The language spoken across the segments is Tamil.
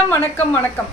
வணக்கம் வணக்கம் வணக்கம்.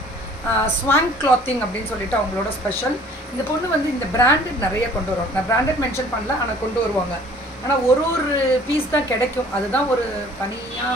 ஸ்வாங் கிளாத்திங் அப்படின்னு சொல்லிட்டு அவங்களோட ஸ்பெஷல் இந்த பொண்ணு வந்து இந்த பிராண்டட் நிறைய கொண்டு வருவாங்க. நான் பிராண்டட் மென்ஷன் பண்ணல ஆனால் கொண்டு வருவாங்க. ஆனால் ஒரு ஒரு பீஸ் தான் கிடைக்கும். அதுதான் ஒரு தனியாக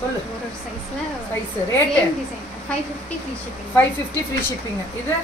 சொல்லு. ஒரு ஒரு சைஸ்ல size rate five fifty free shipping five fifty free shipping இது?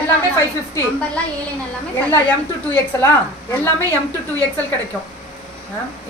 எல்லாமே 550. நம்பர்லாம் ஏழு எல்லாமே எல்லா எம் டு டூ எக்ஸ்எலா எல்லாமே எம் டு டூ எக்ஸ்எல் கிடைக்கும்.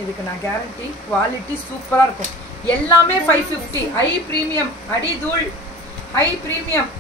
இதுக்கு நான் கேரண்டி குவாலிட்டி சூப்பராக இருக்கும். எல்லாமே ஃபைவ் ஃபிஃப்டி ஹை ப்ரீமியம் அடி தூள் ஹை ப்ரீமியம்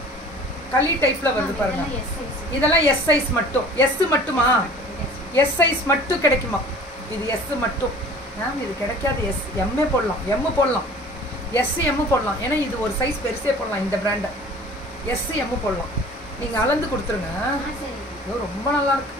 களி டைப்பில் வருது பாருங்க. இதெல்லாம் எஸ் சைஸ் மட்டும். எஸ் மட்டுமா? எஸ் சைஸ் மட்டும் கிடைக்குமா? இது எஸ் மட்டும். மேம் இது கிடைக்காது. எஸ் எம்ஏ போடலாம். எம்மு போடலாம். எஸ் எம்மு போடலாம். ஏன்னா இது ஒரு சைஸ் பெருசே போடலாம் இந்த பிராண்டை எஸ் எம்மு போடலாம். நீங்கள் அளந்து கொடுத்துருங்க. ஐயோ ரொம்ப நல்லா இருக்கு.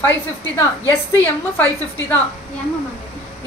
ஃபைவ் ஃபிஃப்டி தான். எஸ் எம்மு ஃபைவ் ஃபிஃப்டி தான்.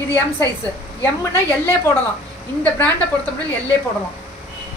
இது எம் சைஸு எம்னா எல்லே போடலாம் இந்த பிராண்டை பொறுத்த முடியல எல்லே போடலாம்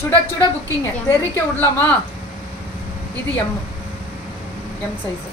சுட சுட புக்கிங்க தெரிக்க விடலாமா இது எம் எம் சைஸு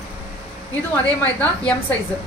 இதுவும் அதே மாதிரி தான் M size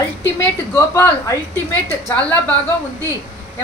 ultimate Gopal ultimate చాలా బాగా ఉంది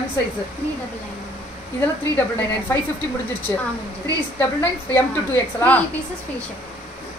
M size three double nine இதெல்லாம் three double nine nine five fifty முடிஞ்சிருச்சு ஆ முடிஞ்சது three double nine M to two எக்ஸ்லா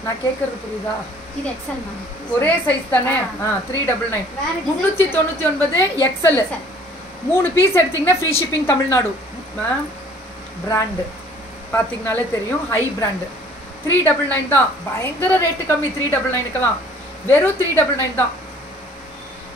நான் கேட்கறது புரியுதா? இது எக்ஸல் மேம் ஒரே சைஸ் தானே? ஆ. த்ரீ டபுள் நைன் முந்நூற்றி தொண்ணூற்றி ஒன்பது எக்ஸல் மூணு பீஸ் எடுத்தீங்கன்னா free shipping Tamil Nadu. Ma'am brand பார்த்தீங்கனாலே தெரியும் high brand three double nine தான். பயங்கர ரேட்டு கம்மி த்ரீ டபுள் நைனுக்கெல்லாம் வெறும் த்ரீ டபுள் நைன் தான்.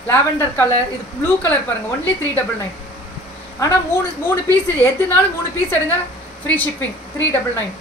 லாவெண்டர் கலர் இது ப்ளூ கலர் பாருங்க ஒன்லி த்ரீ டபுள் நைன் ஆனால் மூணு மூணு பீஸ் எதுனாலும் மூணு பீஸ் எடுங்க free shipping three double nine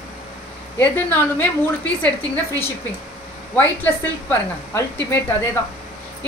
எதுனாலுமே மூணு பீஸ் எடுத்தீங்கன்னா ஃப்ரீ ஷிப்பிங் ஒயிட்டில் சில்க் பாருங்க அல்டிமேட் அதே தான்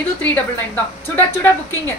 இது த்ரீ டபுள் நைன் தான். சுட சுட புக்கிங்கு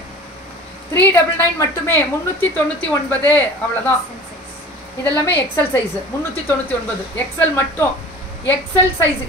த்ரீ டபுள் நைன் மட்டுமே முந்நூற்றி தொண்ணூற்றி ஒன்பது அவ்வளோதான் இதெல்லாமே எக்ஸல் சைஸ் முந்நூற்றி தொண்ணூற்றி ஒன்பது. எக்ஸல் மட்டும். எக்ஸல் சைஸ்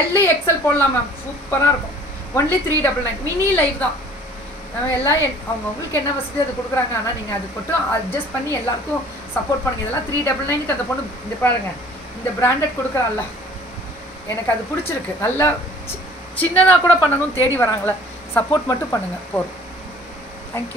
எல்லு எக்ஸல் போடலாம் மேம் சூப்பராக இருக்கும். Only three double nine mini live தான். நம்ம எல்லாம் அவங்க உங்களுக்கு என்ன வசதி அது கொடுக்குறாங்க ஆனால் நீங்கள் அது மட்டும் அட்ஜஸ்ட் பண்ணி எல்லாருக்கும் சப்போர்ட் பண்ணுங்க. இதெல்லாம் த்ரீ டபுள் நைனுக்கு அந்த பொண்ணு இந்த பாருங்க. இந்த பிராண்டட் கொடுக்குறாள்ல எனக்கு அது பிடிச்சிருக்கு. நல்லா சின்னதாக கூட பண்ணணும்னு தேடி வராங்களே சப்போர்ட் மட்டும் பண்ணுங்க. போதும். தேங்க்யூ